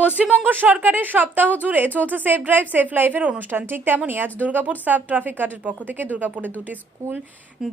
পশ্চিমবঙ্গ সরকারের সপ্তাহ জুড়ে চলছে সেফ ড্রাইভ সেফ লাইফের অনুষ্ঠান। ঠিক তেমনই আজ দুর্গাপুর সাব ট্রাফিক গার্ডের পক্ষ থেকে দুর্গাপুরের দুটি স্কুল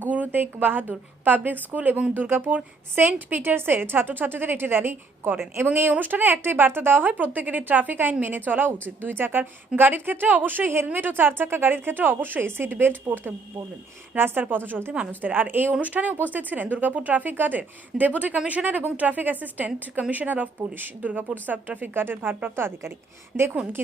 গুরু তেগ বাহাদুর পাবলিক স্কুল এবং দুর্গাপুর সেন্ট পিটার্সের ছাত্রছাত্রীদের একটি র্যালি করেন এবং এই অনুষ্ঠানে একটাই বার্তা দেওয়া হয়, প্রত্যেকেরই ট্রাফিক আইন মেনে চলা উচিত। দুই চাকার গাড়ির ক্ষেত্রে অবশ্যই হেলমেট ও চার চাকা গাড়ির ক্ষেত্রে অবশ্যই সিট বেল্ট পরতে বলবেন। রাস্তার পথ চলতি মানুষদের। আর এই অনুষ্ঠানে উপস্থিত ছিলেন দুর্গাপুর ট্রাফিক গার্ডের ডেপুটি কমিশনার এবং traffic assistant commissioner of police Durgapur sub traffic গার্ডের ভারপ্রাপ্ত আধিকারিক। দেখুন কি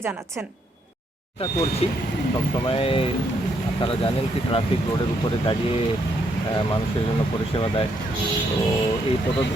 জানাচ্ছেন। করছি। সবসময় আপনারা জানেন কি ট্রাফিক রোডের উপরে দাঁড়িয়ে মানুষের জন্য পরিষেবা দেয়। তো এই টোটাল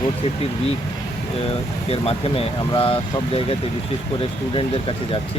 রোড সেফটির উইক এর মাধ্যমে আমরা সব জায়গাতে, বিশেষ করে স্টুডেন্টদের কাছে যাচ্ছি।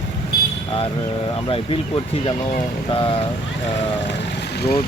আর আমরা অ্যাপিল করছি যেন ওটা রোড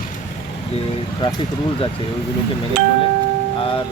যে ট্রাফিক রুলস আছে, ওইগুলোকে মেনে চলে। আর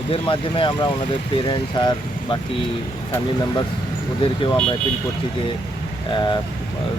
ওদের মাধ্যমে আমরা ওনাদের পেরেন্টস আর বাকি ফ্যামিলি মেম্বার্স ওদেরকেও আমরা অ্যাপিল করছি যে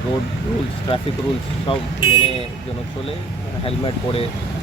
রোড রুলস ট্রাফিক রুলস সব মেনে যেন চলে হেলমেট পরে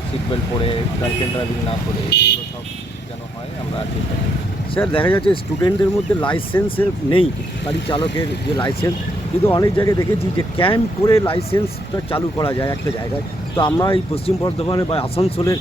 সিট বেল্ট পরে ড্রাঙ্কেন ড্রাইভিং না করে, এগুলো সব যেন হয়, আমরা চেষ্টা করি স্যার, দেখা যাচ্ছে স্টুডেন্টদের মধ্যে লাইসেন্সের নেই, গাড়ি চালকের যে লাইসেন্স কিন্তু অনেক জায়গায় দেখেছি যে ক্যাম্প করে লাইসেন্সটা চালু করা যায় একটা জায়গায়। তো আমরা এই পশ্চিম বর্ধমানে বা আসানসোলের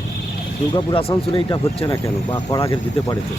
দুর্গাপুর আসানসোলে এটা হচ্ছে না কেন? বা করা যেতে পারে তো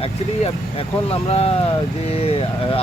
অ্যাকচুয়ালি এখন আমরা যে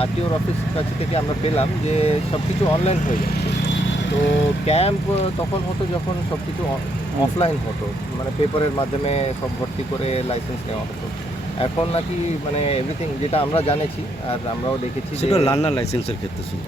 আরটিওর অফিস কাছে থেকে আমরা পেলাম যে সব কিছু অনলাইন হয়ে যাচ্ছে। তো ক্যাম্প তখন হতো যখন সব কিছু অফলাইন হতো। মানে পেপারের মাধ্যমে সব ভর্তি করে লাইসেন্স নেওয়া হতো। এখন নাকি মানে এভরিথিং যেটা আমরা জানেছি আর আমরাও দেখেছি সেটা লার্নার লাইসেন্সের ক্ষেত্রে শুধু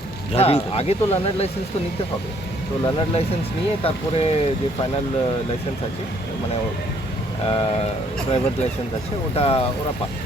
আগে তো লার্নার লাইসেন্স তো নিতে হবে। তো লার্নার লাইসেন্স নিয়ে তারপরে যে ফাইনাল লাইসেন্স আছে মানে প্রাইভেট লাইসেন্স আছে ওটা ওরা পাবে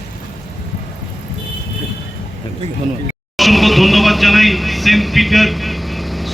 অসংখ্য ধন্যবাদ জানাই সেন্ট পিটার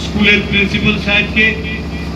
স্কুলের প্রিন্সিপাল সাহেবকে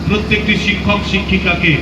প্রত্যেকটি শিক্ষক শিক্ষিকাকে।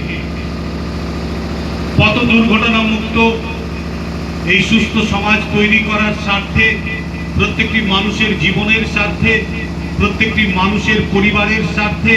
পথ দুর্ঘটনা মুক্ত এই সুস্থ সমাজ তৈরি করার স্বার্থে প্রত্যেকটি মানুষের জীবনের স্বার্থে, প্রত্যেকটি মানুষের পরিবারের স্বার্থে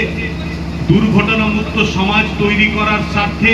দুর্ঘটনা মুক্ত সমাজ তৈরি করার স্বার্থে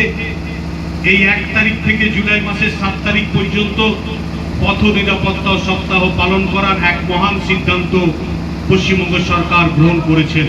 এই এক তারিখ থেকে জুলাই মাসের সাত তারিখ পর্যন্ত পথ নিরাপত্তা সপ্তাহ পালন করার এক মহান সিদ্ধান্ত পশ্চিমবঙ্গ সরকার গ্রহণ করেছেন।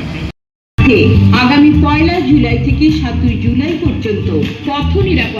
আগামী পয়লা জুলাই থেকে সাতই জুলাই পর্যন্ত পথ নিরাপত্তা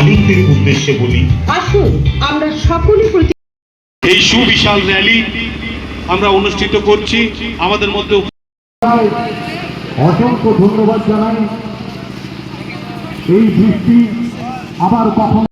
মালিকদের উদ্দেশ্যে বলি আসুন আমরা সকলে প্রতি এই সুবিশাল র্যালি আমরা অনুষ্ঠিত করছি। আমাদের মধ্যে অসংখ্য ধন্যবাদ জানাই। এই বৃষ্টি আবার কখন